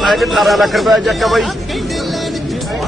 ਮੈਂ ਕਿ 18 ਲੱਖ ਰੁਪਏ ਚੱਕਾ ਬਾਈ।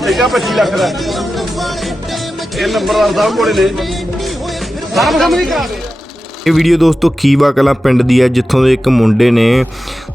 ਠੀਕ ਆ 25 ਲੱਖ ਦਾ। ਇਹ ਨੰਬਰਦਾਰ ਸਾਹਿਬ ਕੋਲੇ ਨੇ। ਸਾਰਾ ਕੰਮ ਕਰਾ ਦੇ ਇਹ ਵੀਡੀਓ ਦੋਸਤੋ ਖੀਵਾ ਕਲਾਂ ਪਿੰਡ ਦੀ ਹੈ, ਜਿੱਥੋਂ ਦੇ ਇੱਕ ਮੁੰਡੇ ਨੇ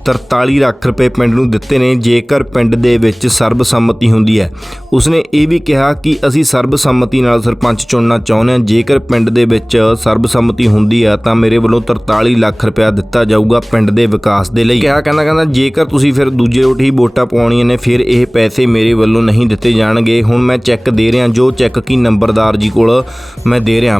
43 ਲੱਖ ਰੁਪਏ ਪਿੰਡ ਨੂੰ ਦਿੱਤੇ ਨੇ, ਜੇਕਰ ਪਿੰਡ ਦੇ ਵਿੱਚ ਸਰਬਸੰਮਤੀ ਹੁੰਦੀ ਹੈ। ਉਸਨੇ ਇਹ ਵੀ ਕਿਹਾ ਕਿ ਅਸੀਂ ਸਰਬਸੰਮਤੀ ਨਾਲ ਸਰਪੰਚ ਚੁਣਨਾ ਚਾਹੁੰਦੇ ਹਾਂ, ਜੇਕਰ ਪਿੰਡ ਦੇ ਵਿੱਚ ਸਰਬਸੰਮਤੀ ਹੁੰਦੀ ਹੈ, ਤਾਂ ਮੇਰੇ ਵੱਲੋਂ 43 ਲੱਖ ਰੁਪਇਆ ਦਿੱਤਾ ਜਾਊਗਾ ਪਿੰਡ ਦੇ ਵਿਕਾਸ ਦੇ ਲਈ। ਕਿਹਾ ਕਹਿੰਦਾ ਕਹਿੰਦਾ, ਜੇਕਰ ਤੁਸੀਂ ਫਿਰ ਦੂਜੇ ਰੋਟੀ ਵੋਟਾਂ ਪਾਉਣੀਆਂ ਨੇ, ਫਿਰ ਇਹ ਪੈਸੇ ਮੇਰੇ ਵੱਲੋਂ ਨਹੀਂ ਦਿੱਤੇ ਜਾਣਗੇ। ਹੁਣ ਮੈਂ ਚੈੱਕ ਦੇ ਰਿਹਾ, ਜੋ ਚੈੱਕ ਕੀ ਨੰਬਰਦਾਰ ਜੀ ਕੋਲ ਮੈਂ ਦੇ ਰਿਹਾ।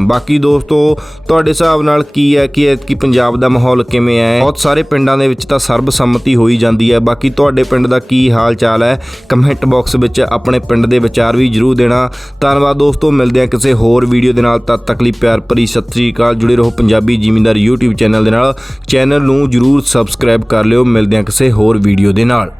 ਬਾਕੀ ਦੋਸਤੋ, ਤੁਹਾਡੇ ਹਿਸਾਬ ਨਾਲ ਕੀ ਕੀ ਹੈ, ਕਿ ਐਤਕੀ ਪੰਜਾਬ ਦਾ ਮਾਹੌਲ ਕਿਵੇਂ ਹੈ? ਬਹੁਤ ਸਾਰੇ ਪਿੰਡਾਂ ਦੇ ਵਿੱਚ ਤਾਂ ਸਰਬਸੰਮਤੀ ਹੋਈ ਜਾਂਦੀ ਹੈ। ਬਾਕੀ ਤੁਹਾਡੇ ਪਿੰਡ ਦਾ ਕੀ ਹਾਲ ਚਾਲ ਹੈ? ਕਮੈਂਟ ਬਾਕਸ ਵਿੱਚ ਆਪਣੇ ਪਿੰਡ ਦੇ ਵਿਚਾਰ ਵੀ ਜਰੂਰ ਦੇਣਾ। ਧੰਨਵਾਦ ਦੋਸਤੋ, ਮਿਲਦੇ ਹਾਂ ਕਿਸੇ ਹੋਰ ਵੀਡੀਓ ਦੇ ਨਾਲ। ਤਦ ਤੱਕ ਲਈ ਪਿਆਰ ਭਰੀ ਸਤਿ ਸ੍ਰੀ ਅਕਾਲ। ਜੁੜੇ ਰਹੋ ਪੰਜਾਬੀ ਜ਼ਿਮੀਂਦਾਰ YouTube ਚੈਨਲ ਦੇ ਨਾਲ। ਚੈਨਲ ਨੂੰ ਜਰੂਰ ਸਬਸਕ੍ਰਾਈਬ ਕਰ ਲਿਓ। ਮਿਲਦੇ ਹਾਂ ਕਿਸੇ ਹੋਰ ਵੀਡੀਓ ਦੇ ਨਾਲ।